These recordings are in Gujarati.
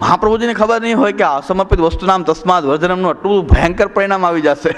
મહાપ્રભુજીને ખબર નહીં હોય કે આ અસમર્પિત વસ્તુનામ તસ્માદ વર્જનમનું આટલું ભયંકર પરિણામ આવી જશે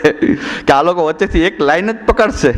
કે આ લોકો વચ્ચેથી એક લાઈન જ પકડશે.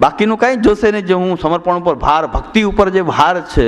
બાકીનું કાંઈ જ જોશે નહીં જે હું સમર્પણ ઉપર ભાર, ભક્તિ ઉપર જે ભાર છે,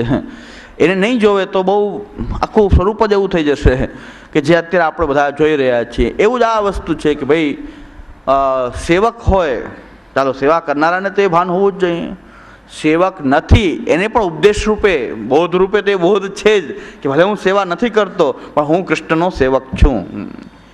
એને નહીં જોવે તો બહુ આખું સ્વરૂપ જ એવું થઈ જશે કે જે અત્યારે આપણે બધા જોઈ રહ્યા છીએ. એવું જ આ વસ્તુ છે કે ભાઈ સેવક હોય, ચાલો સેવા કરનારાને તો એ ભાન હોવું જ જોઈએ. સેવક નથી, એને પણ ઉપદેશ રૂપે, બોધ રૂપે તો બોધ છે જ કે ભલે હું સેવા નથી કરતો, પણ હું કૃષ્ણનો સેવક છું.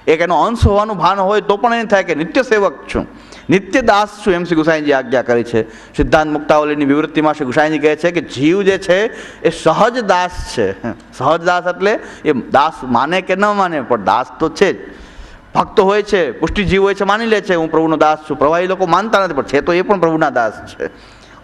એક એનો અંશ હોવાનું ભાન હોય તો પણ એને થાય કે નિત્ય સેવક છું. નિત્ય દાસ છું, એમ શ્રી ગુસાઈજી આજ્ઞા કરી છે. સિદ્ધાંત મુક્તાવલીની વિવૃત્તિમાં શ્રી ગુસાઈજી કહે છે કે જીવ જે છે, એ સહજ દાસ છે. સહજ દાસ એટલે એ દાસ માને કે ન માને, પણ દાસ તો છે જ. ભક્ત હોય છે, પુષ્ટિજીવ હોય છે, માની લે છે, હું પ્રભુનો દાસ છું. પ્રવાહી લોકો માનતા નથી, પણ છે તો એ પણ પ્રભુના દાસ છે.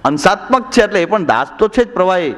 અંશાત્મક છે એટલે એ પણ દાસ તો છે જ પ્રવાહી,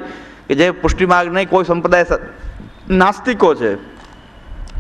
કે જે પુષ્ટિમાર્ગ નહીં, કોઈ સંપ્રદાય નાસ્તિકો છે.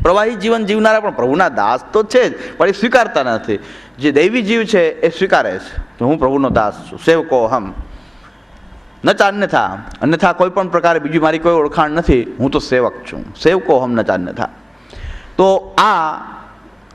પ્રવાહી જીવન જીવનારા પણ પ્રભુના દાસ તો છે જ, પણ એ સ્વીકારતા નથી. જે દૈવી જીવ છે એ સ્વીકારે છે, કે હું પ્રભુનો દાસ છું, સેવકો હમ. ન ચાન્યથા અન્યથા કોઈ પણ પ્રકારે બીજી મારી કોઈ ઓળખાણ નથી, હું તો સેવક છું. સેવકો હમ ન ચાન્યથા તો આ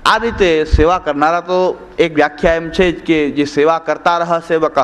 આ રીતે સેવા કરનારા તો એક વ્યાખ્યા એમ છે જ કે જે સેવા કરતા રહ સેવક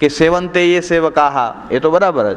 કે સેવંતે એ સેવકાહા. એ તો બરાબર જ.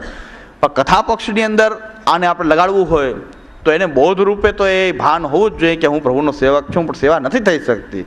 પણ કથા પક્ષની અંદર આને આપણે લગાડવું હોય, તો એને બોધ રૂપે તો એ ભાન હોવું જ જોઈએ કે હું પ્રભુનો સેવક છું, પણ સેવા નથી થઈ શકતી.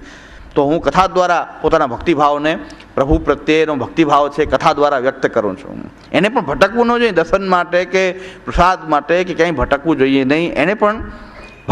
તો હું કથા દ્વારા પોતાના ભક્તિભાવને, પ્રભુ પ્રત્યેનો ભક્તિભાવ છે કથા દ્વારા વ્યક્ત કરું છું. એને પણ ભટકવું ન જોઈએ દર્શન માટે કે પ્રસાદ માટે કે ક્યાંય ભટકવું જોઈએ નહીં. એને પણ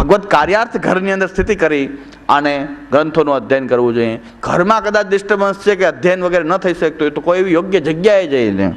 ભગવત કાર્યાર્થ ઘરની અંદર સ્થિતિ કરી અને ગ્રંથોનું અધ્યયન કરવું જોઈએ. ઘરમાં કદાચ ડિસ્ટર્બન્સ છે કે અધ્યયન વગેરે ન થઈ શકતું હોય તો કોઈ એવી યોગ્ય જગ્યાએ જઈને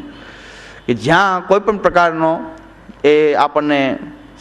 કે જ્યાં કોઈ પણ પ્રકારનો એ આપણને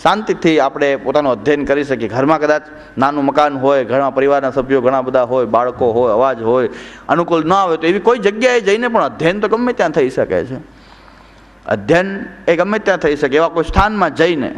શાંતિથી આપણે પોતાનું અધ્યયન કરી શકીએ. ઘરમાં કદાચ નાનું મકાન હોય, ઘરમાં પરિવારના સભ્યો ઘણા બધા હોય, બાળકો હોય, અવાજ હોય, અનુકૂળ ન આવે તો એવી કોઈ જગ્યાએ જઈને પણ અધ્યયન તો ગમે ત્યાં થઈ શકે છે. અધ્યયન એ ગમે ત્યાં થઈ શકે, એવા કોઈ સ્થાનમાં જઈને.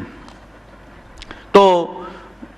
તો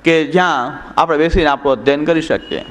કે જ્યાં આપણે બેસીને આપણું અધ્યયન કરી શકીએ.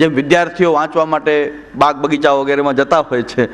જેમ વિદ્યાર્થીઓ વાંચવા માટે બાગ બગીચા વગેરેમાં જતા હોય છે,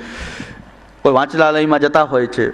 કોઈ વાંચનાલયમાં જતા હોય છે,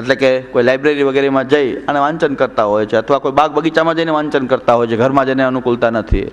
એટલે કે કોઈ લાઇબ્રેરી વગેરેમાં જઈ અને વાંચન કરતા હોય છે, અથવા કોઈ બાગ બગીચામાં જઈને વાંચન કરતા હોય છે, ઘરમાં જઈને અનુકૂળતા નથી.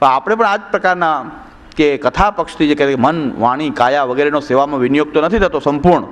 પણ આપણે પણ આ જ પ્રકારના કે કથા પક્ષથી જે કહે મન, વાણી, કાયા વગેરેનો સેવામાં વિનિયોગ તો નથી થતો સંપૂર્ણ.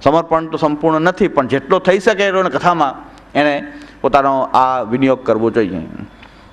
સમર્પણ તો સંપૂર્ણ નથી, પણ જેટલો થઈ શકે એટલો કથામાં એણે પોતાનો આ વિનિયોગ કરવો જોઈએ.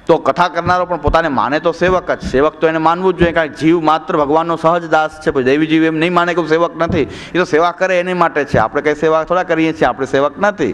તો કથા કરનારો પણ પોતાને માને તો સેવક જ. સેવક તો એને માનવું જ જોઈએ, કારણ કે જીવ માત્ર ભગવાનનો સહજ દાસ છે પછી દૈવી જીવ એમ નહીં માને કે હું સેવક નથી. એ તો સેવા કરે એની માટે છે. આપણે કંઈ સેવા થોડા કરીએ છીએ, આપણે સેવક નથી.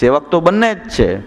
સેવક તો બંને જ છે.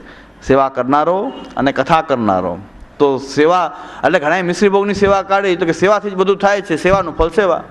સેવા કરનારો અને કથા કરનારો. તો સેવા, એટલે ઘણા મિશ્રી ભોગની સેવા કાઢી, તો કે સેવાથી જ બધું થાય છે, સેવાનું ફળ સેવા.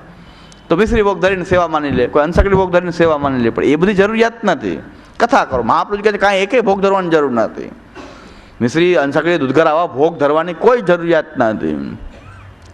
તો મિશ્રી ભોગ ધરીને સેવા માની લે, કોઈ અંસકડી ભોગ ધરીને સેવા માની લે, પણ એ બધી જરૂરિયાત નથી. કથા કરો. મહાપ્રભુ કહે છે કાંઈ એકે ભોગ ધરવાની જરૂર નથી. મિશ્રી અંસકડી દૂધગર આવા ભોગ ધરવાની કોઈ જરૂરિયાત નથી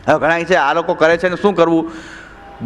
હવે ઘણા છે, આ લોકો કરે છે ને શું કરવું?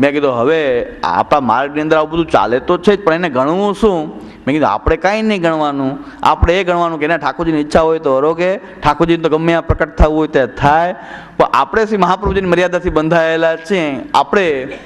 મેં કીધું, હવે આપણા માર્ગની અંદર આવું બધું ચાલે તો છે જ, પણ એને ગણવું શું? મેં કીધું, આપણે કાંઈ નહીં ગણવાનું. આપણે એ ગણવાનું કે એના ઠાકોરજીની ઈચ્છા હોય તો હરોગે ઠાકોરજીને તો ગમે આ પ્રકટ થવું હોય તે થાય. પણ આપણે શ્રી મહાપ્રભુજીની મર્યાદાથી બંધાયેલા છીએ. આપણે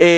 એ,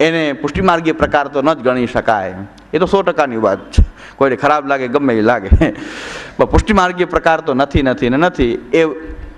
એને પુષ્ટિમાર્ગીય પ્રકાર તો ન જ ગણી શકાય. એ તો સો ટકાની વાત છે. કોઈને ખરાબ લાગે, ગમે એ લાગે. પણ પુષ્ટિમાર્ગીય પ્રકાર તો નથી નથી ને નથી. એ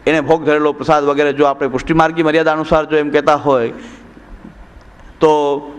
એને ભોગ ધરેલો પ્રસાદ વગેરે જો આપણે પુષ્ટિમાર્ગી મર્યાદા અનુસાર જો એમ કહેતા હોય, તો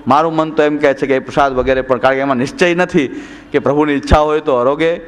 મારું મન તો એમ કહે છે કે એ પ્રસાદ વગેરે પણ કારણ કે એમાં નિશ્ચય નથી કે પ્રભુની ઈચ્છા હોય તો અરોગે,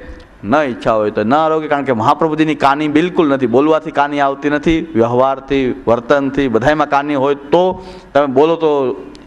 ન ઈચ્છા હોય તો ન આરોગે કારણ કે મહાપ્રભુજીની કાની બિલકુલ નથી, બોલવાથી કાની આવતી નથી, વ્યવહારથી, વર્તનથી બધામાં કાની હોય તો તમે બોલો તો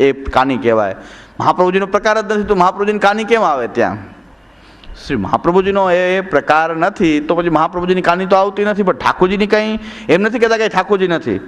એ કાની કહેવાય. મહાપ્રભુજીનો પ્રકાર જ નથી, તો મહાપ્રભુજીની કાની કેમ આવે ત્યાં? શ્રી મહાપ્રભુજીનો એ પ્રકાર નથી, તો પછી મહાપ્રભુજીની કાની તો આવતી નથી, પણ ઠાકોરજીની કંઈ એમ નથી કહેતા કે ઠાકોરજી નથી.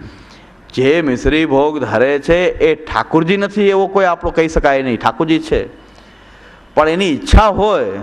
જે મિશ્રી ભોગ ધરે છે એ ઠાકુરજી નથી એવો કોઈ આપણો કહી શકાય નહીં, ઠાકુરજી છે. પણ એની ઈચ્છા હોય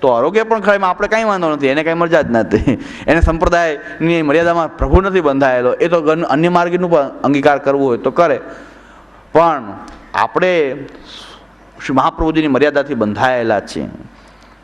તો આરોગ્ય પણ ખરા આપણે કાંઈ વાંધો નથી, એને કાંઈ મરજા જ નથી. એને સંપ્રદાયની મર્યાદામાં પ્રભુ નથી બંધાયેલો, એ તો અન્ય માર્ગીનું પણ અંગીકાર કરવું હોય તો કરે. પણ આપણે શ્રી મહાપ્રભુજીની મર્યાદાથી બંધાયેલા છીએ.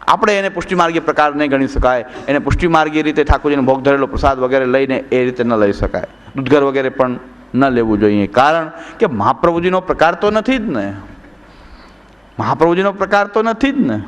આપણે એને પુષ્ટિમાર્ગીય પ્રકાર નહીં ગણી શકાય. એને પુષ્ટિમાર્ગીય રીતે ઠાકોરજીનો ભોગ ધરેલો પ્રસાદ વગેરે લઈને એ રીતે ન લઈ શકાય. દૂધઘર વગેરે પણ ન લેવું જોઈએ. કારણ કે મહાપ્રભુજીનો પ્રકાર તો નથી જ ને. મહાપ્રભુજીનો પ્રકાર તો નથી જ ને.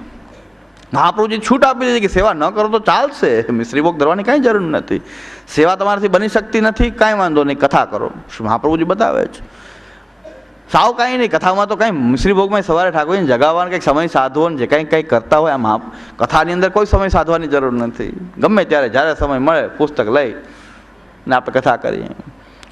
મહાપ્રભુજી છૂટ આપી દીધી કે સેવા ન કરો તો ચાલશે. મિશ્રી ભોગ ધરવાની કાંઈ જરૂર નથી. સેવા તમારાથી બની શકતી નથી, કાંઈ વાંધો નહીં. કથા કરો. મહાપ્રભુજી બતાવે છે. સાવ કાંઈ નહીં, કથામાં તો કાંઈ મિશ્રી ભોગમાં સવારે ઠાકોરજીને જગાવવાનું કંઈક સમય સાધવો ને જે કંઈ કંઈક કરતા હોય આમ કથાની અંદર કોઈ સમય સાધવાની જરૂર નથી. ગમે ત્યારે, જ્યારે સમય મળે, પુસ્તક લઈ ને આપણે કથા કરીએ.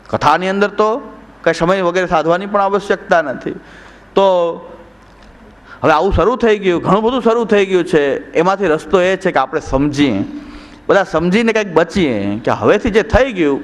કથાની અંદર તો કંઈ સમય વગેરે સાધવાની પણ આવશ્યકતા નથી. તો હવે આવું શરૂ થઈ ગયું, ઘણું બધું શરૂ થઈ ગયું છે. એમાંથી રસ્તો એ છે કે આપણે સમજીએ. બધા સમજીને કંઈક બચીએ કે હવેથી જે થઈ ગયું.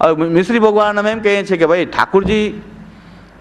હવે મિશ્રી ભગવાન અમે એમ કહીએ છીએ કે ભાઈ ઠાકુરજી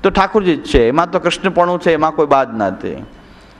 તો ઠાકુરજી જ છે. એમાં તો કૃષ્ણપણું છે, એમાં કોઈ બાદ નથી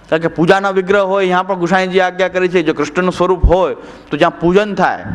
કારણ કે પૂજાના વિગ્રહ હોય ત્યાં પણ ગુસાઈજી આજ્ઞા કરી છે, જો કૃષ્ણનું સ્વરૂપ હોય, તો જ્યાં પૂજન થાય,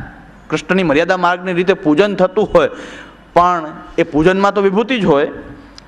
કૃષ્ણની મર્યાદા માર્ગની રીતે પૂજન થતું હોય, પણ એ પૂજનમાં તો વિભૂતિ જ હોય.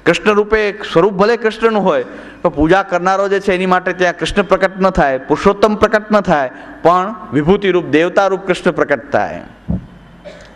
કૃષ્ણ રૂપે સ્વરૂપ ભલે કૃષ્ણનું હોય, પણ પૂજા કરનારો જે છે, એની માટે ત્યાં કૃષ્ણ પ્રકટ ન થાય, પુરુષોત્તમ પ્રકટ ન થાય, પણ વિભૂતિ રૂપ દેવતા રૂપ કૃષ્ણ પ્રકટ થાય.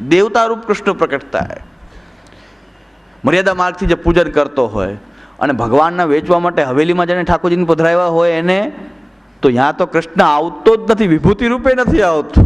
દેવતા રૂપ કૃષ્ણ પ્રકટ થાય. મર્યાદા માર્ગથી જે પૂજન કરતો હોય અને ભગવાનના વેચવા માટે હવેલીમાં જેને ઠાકોરજીને પધરાવ્યા હોય એને, તો ત્યાં તો કૃષ્ણ આવતો જ નથી, વિભૂતિ રૂપે નથી આવતો.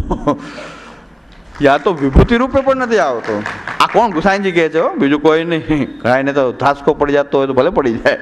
યા તો વિભૂતિ રૂપે પણ નથી આવતો. આ કોણ ગુસાઈનજી કહે છે બીજું કોઈ નહીં. ઘણાને તો ધાસકો પડી જતો હોય તો ભલે પડી જાય.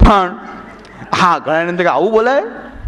પણ, હા ઘણાને તો આવું બોલાય?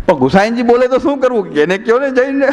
પણ ગુસાઈનજી બોલે તો શું કરવું? એને કયો ને જઈને?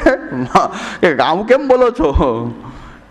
કે આવું કેમ બોલો છો?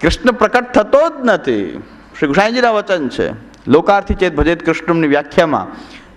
કૃષ્ણ પ્રકટ થતો જ નથી. શ્રી ગુસાઈજીના વચન છે. લોકાર્થી ચેત ભજેત કૃષ્ણની વ્યાખ્યામાં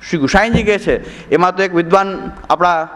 શ્રી ગુસાઈજી કહે છે, એમાં તો એક વિદ્વાન આપણા,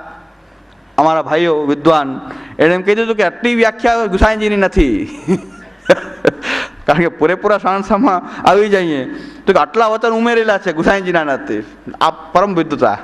અમારા ભાઈઓ વિદ્વાન, એણે એમ કહી દીધું કે આટલી વ્યાખ્યા ગુસાઈજીની નથી. કારણ કે પૂરેપૂરા સાણસામાં આવી જઈએ તો કે આટલા વચન ઉમેરેલા છે ગુસાઈજીના નથી આ પરમ વિદ્વતા.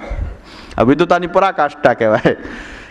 આ વિદ્વતાની પરાકાષ્ઠા કહેવાય.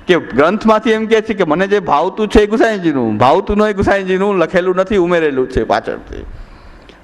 કે ગ્રંથમાંથી એમ કહે છે કે મને જે ભાવતું છે એ ગુસાઈજીનું, ભાવતું નહીં ગુસાઈજીનું, લખેલું નથી, ઉમેરેલું છે પાછળથી.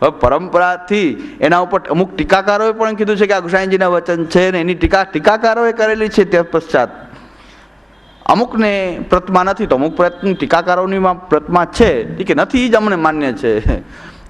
હવે પરંપરાથી એના ઉપર અમુક ટીકાકારોએ પણ કીધું છે કે આ ગુસાઈજીના વચન છે ને એની ટીકા ટીકાકારોએ કરેલી છે તે પશ્ચાત. અમુકને પ્રતમા નથી તો અમુક પ્રયત્ન ટીકાકારોની પ્રતમા છે. કે નથી જ અમને માન્ય છે.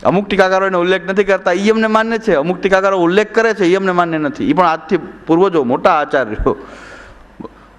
અમુક ટીકાકારો એનો ઉલ્લેખ નથી કરતા એ અમને માન્ય છે. અમુક ટીકાકારો ઉલ્લેખ કરે છે એ અમને માન્ય નથી. એ પણ આજથી પૂર્વજો મોટા આચાર્યો.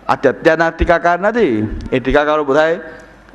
આ તે અત્યારના ટીકાકાર નથી. એ ટીકાકારો બધાએ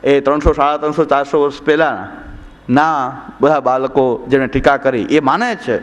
એ ત્રણસો, સાડા ત્રણસો, ચારસો વર્ષ પહેલાં ના, બધા બાળકો જેને ટીકા કરી, એ માને છે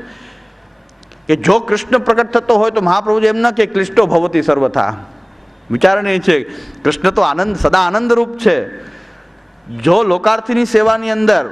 કે જો કૃષ્ણ પ્રગટ થતો હોય તો મહાપ્રભુજી એમ ન કે ક્લિષ્ટો ભવતી સર્વથા. વિચારણ એ છે, કૃષ્ણ તો આનંદ, સદા આનંદરૂપ છે. જો લોકાર્થીની સેવાની અંદર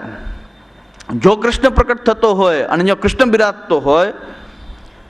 જો કૃષ્ણ પ્રકટ થતો હોય અને જો કૃષ્ણ બિરાજતો હોય,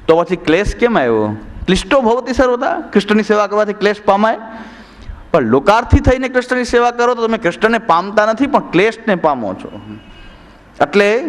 તો પછી ક્લેશ કેમ આવ્યો? ક્લિષ્ટો ભવતી સર્વથા? કૃષ્ણની સેવા કરવાથી ક્લેશ પામાય? પણ લોકાર્થી થઈને કૃષ્ણની સેવા કરો તો તમે કૃષ્ણને પામતા નથી, પણ ક્લેશને પામો છો. એટલે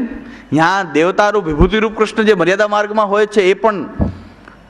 ત્યાં દેવતારૂપ વિભૂતિરૂપ કૃષ્ણ જે મર્યાદા માર્ગમાં હોય છે, એ પણ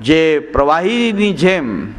જે પ્રવાહીની જેમ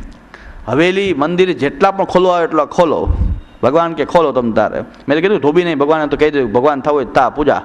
હવેલી મંદિર જેટલા પણ ખોલવા હોય એટલા ખોલો. ભગવાન કે ખોલો તમ તારે. મેં કીધું, ધોબી નહીં, ભગવાને તો કહી દીધું ભગવાન થવું હોય તા પૂજા.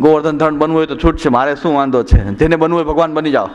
ગોવર્ધન ધણ બનવું હોય તો છૂટ છે, મારે શું વાંધો છે? જેને બનવું હોય ભગવાન બની જાઓ.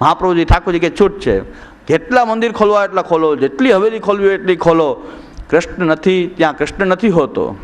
મહાપ્રભુજી, ઠાકોરજી કે છૂટ છે. જેટલા મંદિર ખોલવા એટલા ખોલો, જેટલી હવેલી ખોલવી હોય એટલી ખોલો. કૃષ્ણ નથી, ત્યાં કૃષ્ણ નથી હોતો.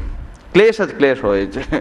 ક્લેશ જ ક્લેશ હોય છે.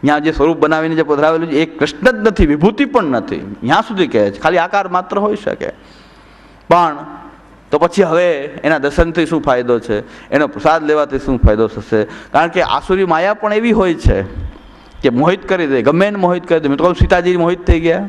ત્યાં જે સ્વરૂપ બનાવીને જે પધરાવેલું છે, એ કૃષ્ણ જ નથી, વિભૂતિ પણ નથી. ત્યાં સુધી કહે છે. ખાલી આકાર માત્ર હોઈ શકે. પણ તો પછી હવે એના દર્શનથી શું ફાયદો છે? એનો પ્રસાદ લેવાથી શું ફાયદો થશે? કારણ કે આસુરી માયા પણ એવી હોય છે કે મોહિત કરી દે. ગમે એને મોહિત કરી દે. મેં તો સીતાજી મોહિત થઈ ગયા.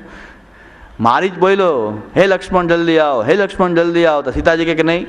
મારી જ બોલ્યો, હે લક્ષ્મણ, જલ્દી આવો. હે લક્ષ્મણ, જલ્દી આવો. તો સીતાજી કે નહીં,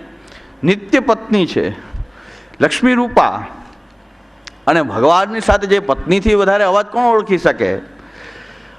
નિત્ય પત્ની છે. લક્ષ્મી રૂપા અને ભગવાનની સાથે જે પત્નીથી વધારે અવાજ કોણ ઓળખી શકે?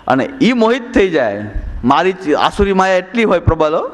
અને એ મોહિત થઈ જાય. મારી આસુરી માયા એટલી હોય પ્રબલો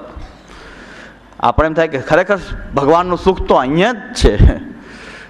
આપણે એમ થાય કે ખરેખર ભગવાનનું સુખ તો અહીંયા જ છે.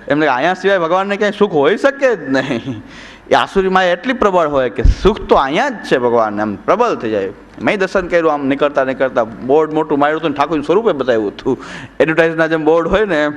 એમને કે અહીંયા સિવાય ભગવાનને ક્યાંય સુખ હોઈ શકે જ નહીં. એ આસુરી માયા એટલી પ્રબળ હોય કે સુખ તો અહીંયા જ છે ભગવાનને એમ પ્રબળ થઈ જાય. મેં દર્શન કર્યું, આમ નીકળતા નીકળતા બોર્ડ મોટું માર્યું હતું ને ઠાકોરનું સ્વરૂપે બતાવ્યું હતું. એડવર્ટાઇઝના જેમ બોર્ડ હોય ને એમ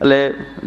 એટલે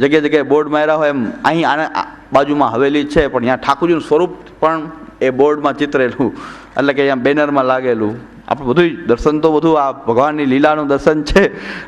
જગ્યાએ જગ્યાએ બોર્ડ માર્યા હોય, એમ અહીં આને બાજુમાં હવેલી છે, પણ ત્યાં ઠાકોરજીનું સ્વરૂપ પણ એ બોર્ડમાં ચિતરેલું. એટલે કે અહીંયા બેનરમાં લાગેલું. આપણે બધું દર્શન તો બધું આ ભગવાનની લીલાનું દર્શન છે,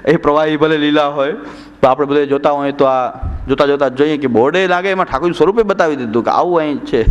એ પ્રવાહી ભલે લીલા હોય તો આપણે બધે જોતા હોય તો આ જોતા જોતા જોઈએ કે બોર્ડે લાગે, એમાં ઠાકોરજી સ્વરૂપે બતાવી દીધું કે આવું અહીં છે.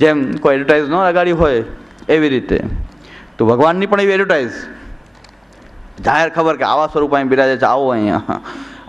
જેમ કોઈ એડવર્ટાઇઝ ન લગાડી હોય એવી રીતે. તો ભગવાનની પણ એવી એડવર્ટાઇઝ જાહેર ખબર કે આવા સ્વરૂપ અહીં બિરાજે છે, આવો અહીંયા.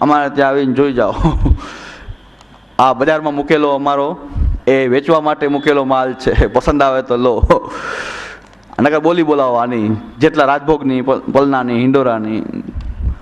અમારે ત્યાં આવીને જોઈ જાઓ. આ બજારમાં મૂકેલો અમારો એ વેચવા માટે મૂકેલો માલ છે. પસંદ આવે તો લો. નકર બોલી બોલાવવાની જેટલા રાજભોગની, પલ- પલનાની, હિંડોરાની.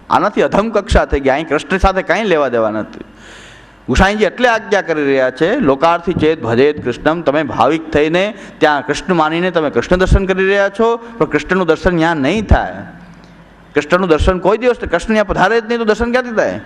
આનાથી અધમ કક્ષા થઈ ગઈ અહીં કૃષ્ણ સાથે કાંઈ લેવા દેવા નથી. ગુસાઈજી એટલે આજ્ઞા કરી રહ્યા છે, લોકાર્થી ચેત ભજેત કૃષ્ણમ, તમે ભાવિક થઈને ત્યાં કૃષ્ણ માનીને તમે કૃષ્ણ દર્શન કરી રહ્યા છો, પણ કૃષ્ણનું દર્શન ત્યાં નહીં થાય. કૃષ્ણનું દર્શન કોઈ દિવસ, કૃષ્ણ ત્યાં પધારે જ નહીં તો દર્શન ક્યાંથી થાય?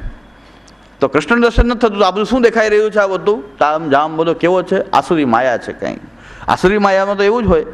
તો કૃષ્ણનું દર્શન નથી થતું આ બધું શું દેખાઈ રહ્યું છે આ બધું? તામ જામ બધો કેવો છે? આસુરી માયા છે કંઈ. આસુરી માયામાં તો એવું જ હોય.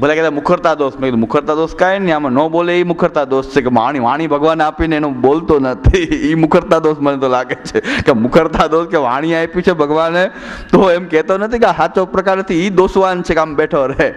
ભલે કહેતા મુખરતા દોષ, મેં કીધું મુખરતા દોષ કાંઈ નહીં, આમાં ન બોલે એ મુખરતા દોષ છે કે વાણી વાણી ભગવાન આપીને એનું બોલતો નથી. એ મુખરતા દોષ મને તો લાગે છે કે મુખરતા દોષ કે વાણી આપી છે ભગવાને, તો એમ કહેતો નથી કે સાચો પ્રકાર નથી. એ દોષવાન છે કે આમ બેઠો રહે.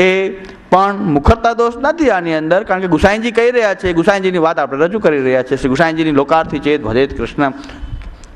એ પણ મુખરતા દોષ નથી આની અંદર, કારણ કે ગુસાઈનજી કહી રહ્યા છે ગુસાઈનજીની વાત આપણે રજૂ કરી રહ્યા છે. શ્રી ગુસાઈનજીની લોકાર્થી ચેત ભજેત કૃષ્ણ.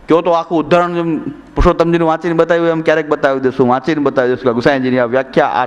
કયો તો આખું ઉદાહરણ પુરુષોત્તમજીનું વાંચીને બતાવ્યું, એમ ક્યારેક બતાવી દઈશું, વાંચીને બતાવી દઈશું. કે ગુસાઈજીની આ વ્યાખ્યા આ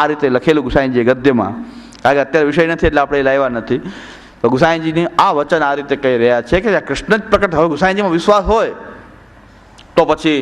આ રીતે લખેલું ગુસાઈજી ગદ્યમાં. કારણ કે અત્યારે વિષય નથી એટલે આપણે લાવ્યા નથી. તો ગુસાઈનજીની આ વચન આ રીતે કહી રહ્યા છે કે કૃષ્ણ જ પ્રકટ હવે ગુસાઈનજીમાં વિશ્વાસ હોય, તો પછી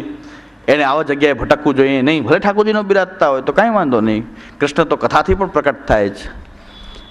એને આવા જગ્યાએ ભટકવું જોઈએ નહીં. ભલે ઠાકોરજીનો બિરાજતા હોય તો કાંઈ વાંધો નહીં. કૃષ્ણ તો કથાથી પણ પ્રકટ થાય છે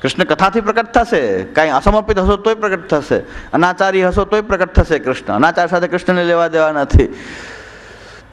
કૃષ્ણ કથાથી પ્રકટ થશે. કાંઈ અસમર્પિત હશો તોય પ્રકટ થશે. અનાચારી હશો તોય પ્રકટ થશે કૃષ્ણ. અનાચાર સાથે કૃષ્ણને લેવા દેવા નથી.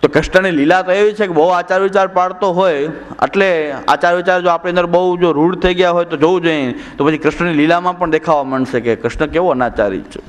તો કૃષ્ણની લીલા તો એવી છે કે બહુ આચાર વિચાર પાડતો હોય, એટલે આચાર વિચાર જો આપણી અંદર બહુ જો રૂઢ થઈ ગયા હોય તો જોવું જોઈએ. તો પછી કૃષ્ણની લીલામાં પણ દેખાવા માંડશે કે કૃષ્ણ કેવો અનાચારી છે.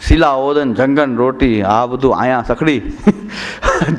શીલા ઓદન જંગન, રોટી, આ બધું અહીંયા સખડી.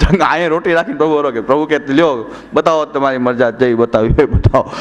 જંગ અહીંયા રોટી રાખીને પ્રભુ કે પ્રભુ કે, લ્યો, બતાવો તમારી મરજા જઈ બતાવી બતાવો.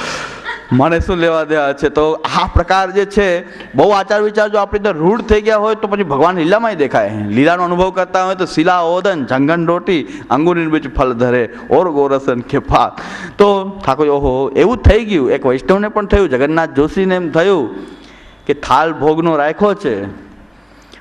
મને શું લેવા દેવા છે? તો આ પ્રકાર જે છે, બહુ આચાર વિચાર જો આપણી અંદર રૂઢ થઈ ગયા હોય તો પછી ભગવાન લીલામાંય દેખાય. લીલાનો અનુભવ કરતા હોય તો શિલા ઓદન જંગન, રોટી, અંગુરીન બીજ ફલ ધરે, ઓર ગોરસન કે ફાક તો ઠાકોર ઓહો, એવું થઈ ગયું. એક વૈષ્ણવને પણ થયું, જગન્નાથ જોશીને એમ થયું કે થાલ ભોગનો રાખ્યો છે.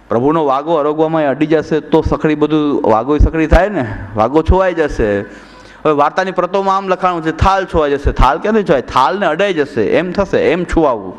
પ્રભુનો વાગો અરોગવામાં અડી જશે તો સખડી બધું વાગો સખડી થાય ને? વાગો છોવાઈ જશે. હવે વાર્તાની પ્રતોમાં આમ લખાણું છે, થાલ છોવાઈ જશે. થાલ ક્યાંથી છોવાય? થાલને અડાઈ જશે. એમ થશે. એમ છુવાવું.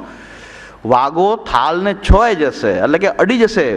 વાગો થાલને છોવાઈ જશે. એટલે કે અડી જશે.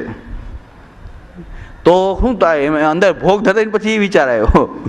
તો શું થાય? એમ અંદર ભોગ ધરીને પછી એ વિચાર આવ્યો.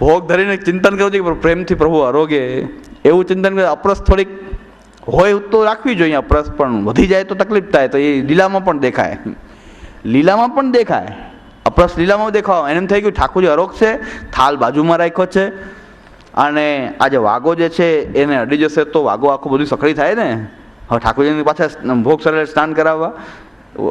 ભોગ ધરીને ચિંતન કરવું છે પણ પ્રેમથી પ્રભુ આરોગે એવું ચિંતન કરે અપરસ થોડીક હોય તો રાખવી જોઈએ પ્રસ પણ વધી જાય તો તકલીફ થાય, તો એ લીલામાં પણ દેખાય. લીલામાં પણ દેખાય. અપ્રસ લીલામાં દેખાવ એને થઈ ગયું ઠાકોરજી અરોગ છે, થાલ બાજુમાં રાખ્યો છે, અને આ જે વાઘો જે છે, એને અડી જશે તો વાઘો આખું બધું સખડી થાય ને? હવે ઠાકોરજીની પાછા ભોગ સરે સ્નાન કરાવવા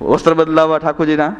વસ્ત્ર બદલાવવા ઠાકોરજીના.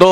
તો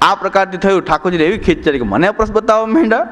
આ પ્રકારથી થયું. ઠાકોરજીને એવી ખીચ ચડી કે મને અપ્રસ બતાવવા માંડ્યા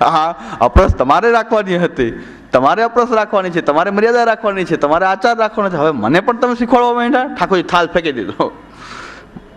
હા અપરસ તમારે રાખવાની હતી. તમારે અપરસ રાખવાની છે, તમારે મર્યાદા રાખવાની છે, તમારે આચાર રાખવાનો છે. હવે મને પણ તમે શીખવાડવા માંડ્યા? ઠાકોરજી, થાલ ફેંકી દીધો.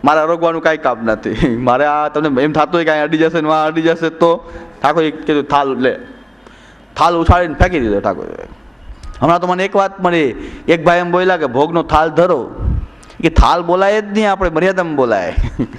મારે રોગવાનું કાંઈ કામ નથી. મારે આ તમને એમ થતું હોય કે અહીં અડી જશે ને અડી જશે તો ઠાકોરજી કીધું, થાલ લે. થાલ ઉછાળીને ફેંકી દીધો ઠાકોરજી હમણાં તો મને એક વાત મળી. એક ભાઈ એમ બોલ્યા કે, ભોગનો થાલ ધરો. કે, થાલ બોલાય જ નહીં, આપણે મર્યાદામાં બોલાય.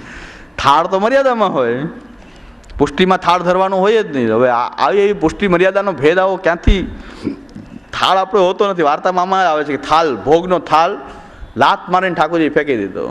થાળ તો મર્યાદામાં હોય. પુષ્ટિમાં થાળ ધરવાનો હોય જ નહીં. હવે આવી એવી પુષ્ટિ મર્યાદાનો ભેદ આવો ક્યાંથી? થાળ આપણો હોતો નથી. વાર્તામાં આમાં આવે છે કે થાળ ભોગનો થાળ લાત મારીને ઠાકોરજી ફેંકી દીધો.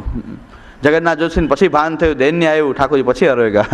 જગન્નાથ જોશીને પછી ભાન થયું દૈન્ય આવ્યું, ઠાકોરજી પછી હરોગા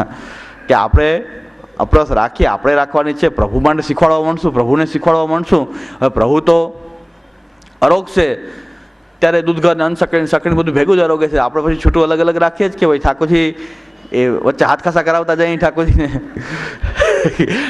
કે આપણે અપરસ રાખીએ, આપણે રાખવાની છે. પ્રભુ માટે શીખવાડવા માંડશું, પ્રભુને શીખવાડવા માંડશું. હવે પ્રભુ તો અરોગ છે ત્યારે દૂધઘર અન્ન સકડી સકડી બધું ભેગું જ અરોગે છે. આપણે પછી છૂટું અલગ અલગ રાખીએ જ કે ભાઈ ઠાકોરજી એ વચ્ચે હાથ ખાસા કરાવતા જાય ઠાકોરજીને.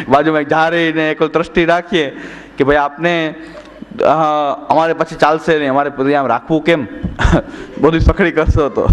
બાજુમાં ધારીને એક દ્રષ્ટિ રાખીએ કે ભાઈ આપને અમારે પછી ચાલશે નહીં, અમારે પછી આમ રાખવું કેમ? બધું સખડી કરશો તો.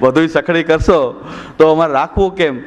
બધું સખડી કરશો તો અમારે રાખવું કેમ?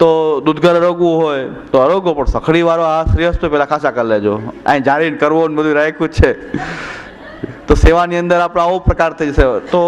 તો દૂધઘર અરોગવું હોય, તો અરોગો, પણ સખડી વાળો આ શ્રેયસ તો પેલા ખાસા કરી લેજો. અહીં જાણીને કરવો ને બધું રાખ્યું છે. તો સેવાની અંદર આપણો આવો પ્રકાર થઈ જશે. તો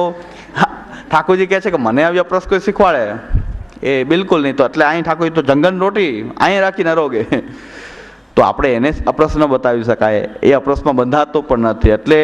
ઠાકોરજી કહે છે કે મને આવી અપ્રસ કોઈ શીખવાડે? એ બિલકુલ નહીં. તો એટલે અહીં ઠાકોર તો જંગન રોટી અહીં રાખીને રોગે. તો આપણે એને અપ્રશ્ન બતાવી શકાય. એ અપ્રસમાં બંધાતો પણ નથી. એટલે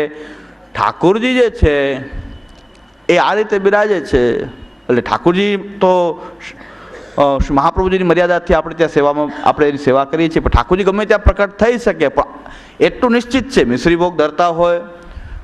ઠાકોરજી જે છે, એ આ રીતે બિરાજે છે. એટલે ઠાકોરજી તો મહાપ્રભુજીની મર્યાદાથી આપણે ત્યાં સેવામાં, આપણે એની સેવા કરીએ છીએ. પણ ઠાકોરજી ગમે ત્યાં પ્રકટ થઈ શકે, પણ એટલું નિશ્ચિત છે. મિશ્રી ભોગ ધરતા હોય,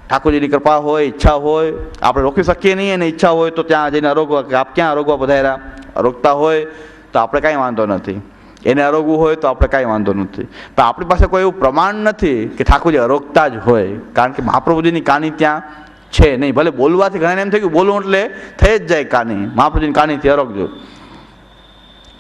ઠાકોરજીની કૃપા હોય, ઈચ્છા હોય, આપણે રોકી શકીએ નહીં. અને ઈચ્છા હોય તો ત્યાં જઈને અરોગવા, કે આપ ક્યાં અરોગવા પધાર્યા? અરોગતા હોય તો આપણે કાંઈ વાંધો નથી. એને અરોગવું હોય તો આપણે કાંઈ વાંધો નથી. પણ આપણી પાસે કોઈ એવું પ્રમાણ નથી કે ઠાકોરજી અરોગતા જ હોય. કારણ કે મહાપ્રભુજીની કાની ત્યાં છે નહીં. ભલે બોલવાથી ઘણાને એમ થયું કે બોલવું એટલે થઈ જ જાય કાની. મહાપ્રભુજીની કાનીથી અરોગજો.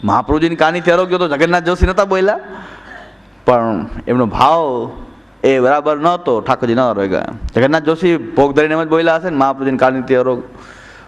મહાપ્રભુજીની કાનીથી અરોગ્યો તો જગન્નાથ જોશી નહોતા બોલ્યા. પણ એમનો ભાવ એ બરાબર નહોતો, ઠાકોરજી ન અરોગ્યા. જગન્નાથ જોશી ભોગ ધરીને એમ જ બોલ્યા હશે ને, મહાપ્રભુજીની કાનીથી અરોગ.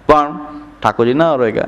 પણ ઠાકોરજી ન અરોગ્યા.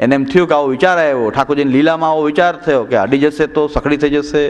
એને એમ થયું કે આવો વિચાર આવ્યો. ઠાકોરજીની લીલામાં આવો વિચાર થયો કે અડી જશે તો સખડી થઈ જશે,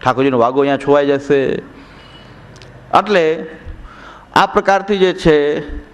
ઠાકોરજીનો વાગો અહીંયા છોવાઈ જશે. એટલે આ પ્રકારથી જે છે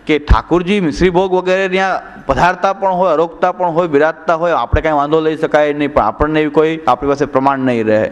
કે ઠાકોરજી મિશ્રીભોગ વગેરે ત્યાં પધારતા પણ હોય, અરોગતા પણ હોય, બિરાજતા હોય, આપણે કાંઈ વાંધો લઈ શકાય નહીં, પણ આપણને એવી કોઈ આપણી પાસે પ્રમાણ નહીં રહે.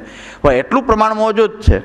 પણ એટલું પ્રમાણ મોજૂદ છે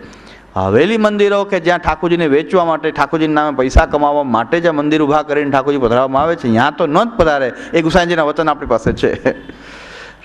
હવેલી મંદિરો કે જ્યાં ઠાકોરજીને વેચવા માટે, ઠાકોરજીના નામે પૈસા કમાવા માટે જે મંદિર ઊભા કરીને ઠાકોરજી પધરાવવામાં આવે છે. ત્યાં તો ન જ પધારે. એ ગુસાઈજીના વચન આપણી પાસે છે.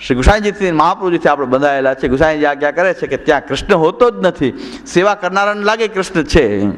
શ્રી ગુસાઈજીથી મહાપ્રભુજીથી આપણે બંધાયેલા છે. ગુસાઈજી આજ્ઞા કરે છે કે ત્યાં કૃષ્ણ હોતો જ નથી. સેવા કરનારાને લાગે કૃષ્ણ છે.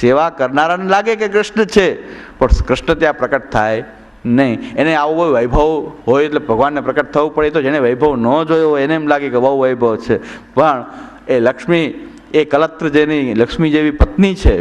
સેવા કરનારાને લાગે કે કૃષ્ણ છે. પણ કૃષ્ણ ત્યાં પ્રકટ થાય નહીં. એને આવું કોઈ વૈભવ હોય એટલે ભગવાનને પ્રકટ થવું પડે. તો જેને વૈભવ ન જોયો હોય એને એમ લાગે કે બહુ વૈભવ છે. પણ એ લક્ષ્મી એ કલત્ર જેની લક્ષ્મી જેવી પત્ની છે,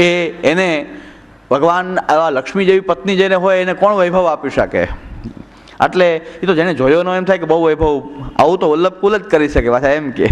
એ એને ભગવાન, આવા લક્ષ્મી જેવી પત્ની જેને હોય એને કોણ વૈભવ આપી શકે? એટલે એ તો જેને જોયો ન એમ થાય કે બહુ વૈભવ આવું તો વલ્લભ કુલ જ કરી શકે, પાછા એમ કે,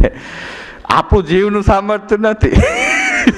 આપણું જીવનું સામર્થ્ય નથી.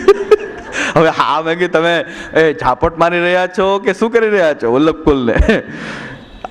હવે હા, મેં કે તમે એ ઝાપટ મારી રહ્યા છો કે શું કરી રહ્યા છો વલ્લભ કુલને?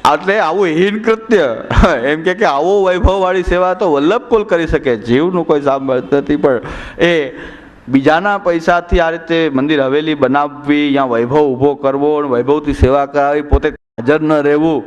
એટલે આવું હીન કૃત્ય. એમ કે કે આવો વૈભવવાળી સેવા તો વલ્લભ કુલ કરી શકે, જીવનું કોઈ સાંભળ નથી, પણ એ બીજાના પૈસાથી આ રીતે મંદિર હવેલી બનાવવી, યા વૈભવ ઊભો કરવો, અને વૈભવથી સેવા કરાવી, પોતે હાજર ન રહેવું.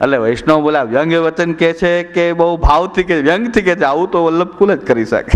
એટલે વૈષ્ણવ બોલા વ્યંગ્ય વચન કહે છે કે બહુ ભાવથી કે વ્યંગથી કે છે, આવું તો વલ્લભ કુલ જ કરી શકે.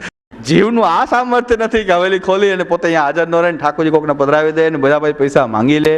જીવનું આ સામર્થ્ય નથી કે હવેલી ખોલી અને પોતે અહીંયા હાજર ન રહે ઠાકોરજી કોકને પધરાવી દે અને બધા ભાઈ પૈસા માંગી લે.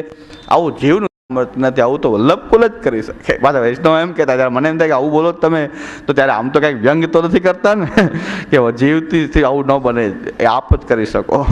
આવું જીવનું નથી આવું તો વલ્લભ કુલ જ કરી શકે. પાછા વૈષ્ણવ એમ કહેતા, ત્યારે મને એમ થાય કે આવું બોલો તમે. તો ત્યારે આમ તો કાંઈક વ્યંગ તો નથી કરતા ને, કે જીવથી આવું ન બને, એ આપ જ કરી શકો.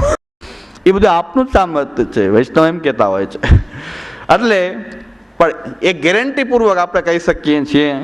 એ બધું આપનું જ સામર્થ્ય છે, વૈષ્ણવ એમ કહેતા હોય છે. એટલે, પણ એ ગેરંટીપૂર્વક આપણે કહી શકીએ છીએ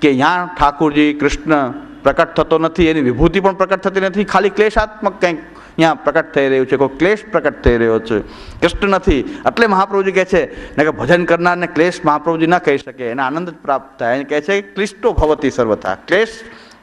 કે ત્યાં ઠાકુરજી કૃષ્ણ પ્રકટ થતો નથી, એની વિભૂતિ પણ પ્રકટ થતી નથી, ખાલી ક્લેશાત્મક કંઈક ત્યાં પ્રકટ થઈ રહ્યું છે, કોઈ ક્લેશ પ્રકટ થઈ રહ્યો છે. કૃષ્ણ નથી. એટલે મહાપ્રભુજી કહે છે ને કે ભજન કરનારને ક્લેશ મહાપ્રભુજી ના કહી શકે, એને આનંદ જ પ્રાપ્ત થાય. એને કહે છે, ક્લિષ્ટો ભવતી સર્વથા. ક્લેશ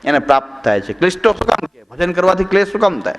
એને પ્રાપ્ત થાય છે. ક્લિષ્ટો શું કામ કે ભજન કરવાથી ક્લેશ શું કામ થાય?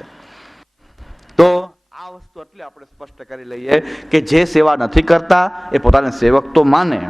તો આ વસ્તુ એટલે આપણે સ્પષ્ટ કરી લઈએ કે જે સેવા નથી કરતા, એ પોતાને સેવક તો માને.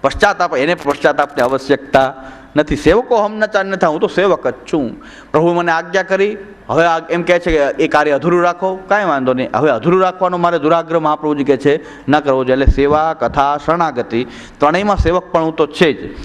પશ્ચાતાપ, એને પશ્ચાતાપની આવશ્યકતા નથી. સેવકો હમણાં ચાર નથી હું તો સેવક જ છું. પ્રભુ મને આજ્ઞા કરી, હવે આ એમ કહે છે કે એ કાર્ય અધૂરું રાખો. કાંઈ વાંધો નહીં. હવે અધૂરું રાખવાનો મારે દુરાગ્રહ મહાપ્રભુજી કહે છે, ન કરવો જોઈએ. એટલે સેવા, કથા, શરણાગતિ ત્રણેયમાં સેવક પણ હું તો છે જ.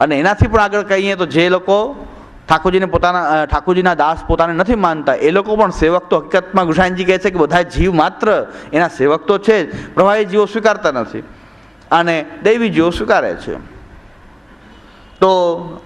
અને એનાથી પણ આગળ કહીએ તો જે લોકો ઠાકોરજીને પોતાના ઠાકોરજીના દાસ પોતાને નથી માનતા, એ લોકો પણ સેવક તો હકીકતમાં ગુસાઈનજી કહે છે કે બધા જીવ માત્ર એના સેવક તો છે જ. પ્રવાહી જીવો સ્વીકારતા નથી. અને દૈવી જીવો સ્વીકારે છે. તો,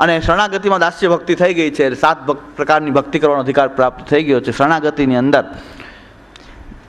અને શરણાગતિમાં દાસ્ય ભક્તિ થઈ ગઈ છે. સાત પ્રકારની ભક્તિ કરવાનો અધિકાર પ્રાપ્ત થઈ ગયો છે શરણાગતિની અંદર.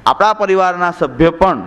આપણા પરિવારના સભ્ય પણ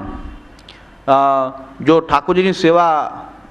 જો ઠાકોરજીની સેવા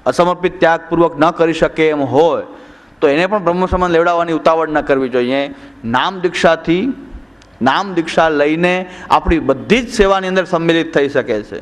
અસમર્પિત ત્યાગપૂર્વક ન કરી શકે એમ હોય, તો એને પણ બ્રહ્મ સમાન લેવડાવવાની ઉતાવળ ન કરવી જોઈએ. નામ દીક્ષાથી, નામ દીક્ષા લઈને આપણી બધી જ સેવાની અંદર સંમિલિત થઈ શકે છે.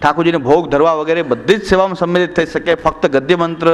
ઠાકોરજીને ભોગ ધરવા વગેરે બધી જ સેવામાં સંમિલિત થઈ શકે. ફક્ત ગદ્ય મંત્ર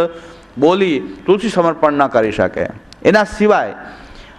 બોલી તુલસી સમર્પણ ન કરી શકે. એના સિવાય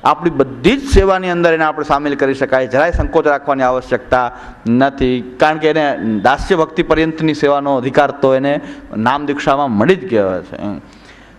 આપણી બધી જ સેવાની અંદર એને આપણે સામેલ કરી શકાય. જરાય સંકોચ રાખવાની આવશ્યકતા નથી. કારણ કે એને દાસ્ય ભક્તિ પર્યંતની સેવાનો અધિકાર તો એને નામ દીક્ષામાં મળી જ ગયો છે.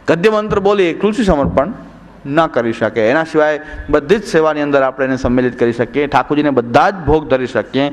ગદ્ય મંત્ર બોલી તુલસી સમર્પણ ન કરી શકે. એના સિવાય બધી જ સેવાની અંદર આપણે એને સંમેલિત કરી શકીએ. ઠાકોરજીને બધા જ ભોગ ધરી શકીએ.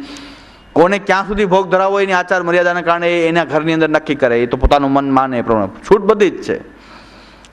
કોને ક્યાં સુધી ભોગ ધરાવો એની આચાર મર્યાદાના કારણે એના ઘરની અંદર નક્કી કરે. એ તો પોતાનું મન માને. એ પ્રમાણે છૂટ બધી જ છે.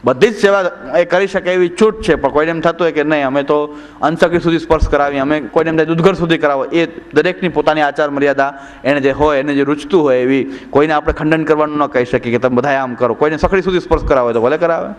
બધી જ સેવા એ કરી શકે એવી છૂટ છે, પણ કોઈને એમ થતું હોય કે નહીં, અમે તો અંશકી સુધી સ્પર્શ કરાવીએ અમે કોઈને એમ દૂધઘર સુધી કરાવો. એ દરેકની પોતાની આચાર મર્યાદા, એને જે હોય, એને જે રૂચતું હોય એવી કોઈને આપણે ખંડન કરવાનું ન કહી શકીએ કે તમે બધા આમ કરો. કોઈને સખડી સુધી સ્પર્શ કરાવો તો ભલે કરાવે.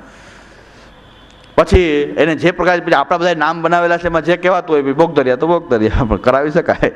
પછી એને જે પ્રકાર પછી આપણા બધા નામ બનાવેલા છે, એમાં જે કહેવાતું હોય ભોગ દરિયા તો ભોગ દરિયા પણ કરાવી શકાય.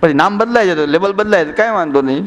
પછી નામ બદલાય છે તો લેબલ બદલાય છે કાંઈ વાંધો નહીં.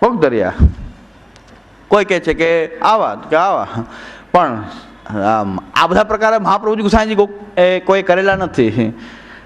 ભોગ દરિયા કોઈ કહે છે કે આવા કે આવા. પણ આ બધા પ્રકારે મહાપ્રભુજી ગુસાઈજી એ કોઈ કરેલા નથી.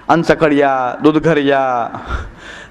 અંસખડિયા દૂધઘરિયા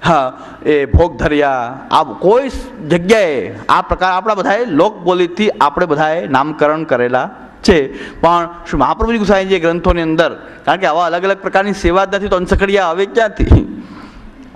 હા, એ ભોગ ધર્યા, આ કોઈ જગ્યાએ આ પ્રકાર આપણા બધાએ લોકબોલીથી આપણે બધાએ નામકરણ કરેલા છે. પણ શું મહાપ્રભુજી ગુસાઈજી ગ્રંથોની અંદર કારણ કે આવા અલગ અલગ પ્રકારની સેવા નથી, તો અંસખડિયા આવે ક્યાંથી?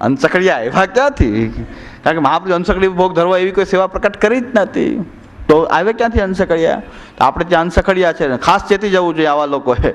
અંસખડિયા એવા ક્યાંથી? કારણ કે મહાપુરુષ અંશકડી ભોગ ધરવા એવી કોઈ સેવા પ્રકટ કરી જ નથી. તો આવે ક્યાંથી અંશકડિયા? તો આપણે ત્યાં અંશકડિયા છે ખાસ ચેતી જવું જોઈએ આવા લોકોએ.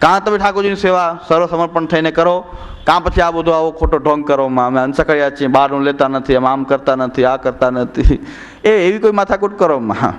કાં તમે ઠાકોરજીની સેવા સર્વ સમર્પણ થઈને કરો, કાં પછી આ બધો આવો ખોટો ઢોંગ કરો, અમે અંશકડિયા છીએ, બહારનું લેતા નથી, અમે આમ કરતા નથી, આ કરતા નથી. એ એવી કોઈ માથાકૂટ કરો માં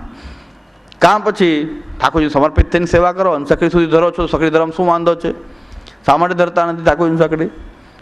કાં પછી ઠાકોરજી સમર્પિત થઈને સેવા કરો અને સુધી ધરો છો સકડી ધર્મ શું વાંધો છે? શા માટે ધરતા નથી ઠાકોરજી સકડી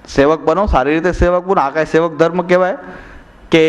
સેવક બનો, સારી રીતે સેવક બનો. આ કાંઈ સેવક ધર્મ કહેવાય કે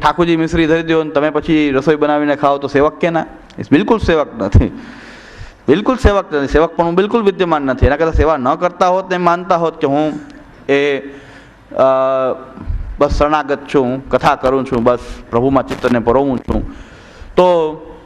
ઠાકોરજી મિશ્રી ધરી દો ને તમે પછી રસોઈ બનાવીને ખાઓ તો સેવક કે ના બિલકુલ સેવક નથી. બિલકુલ સેવક નથી. સેવક પણ હું બિલકુલ વિદ્યમાન નથી. એના કરતાં સેવા ન કરતા હોત ને માનતા હોત કે હું એ બસ શરણાગત છું કથા કરું છું, બસ પ્રભુમાં ચિત્તને પરોવું છું. તો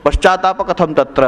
પશ્ચાતાપ કથમ તત્ર.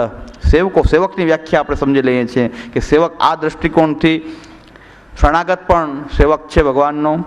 સેવકો, સેવકની વ્યાખ્યા આપણે સમજી લઈએ છીએ કે સેવક આ દૃષ્ટિકોણથી શરણાગત પણ સેવક છે ભગવાનનો.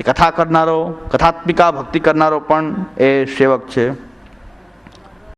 એ કથા કરનારો, કથાત્મિકા ભક્તિ કરનારો પણ એ સેવક છે.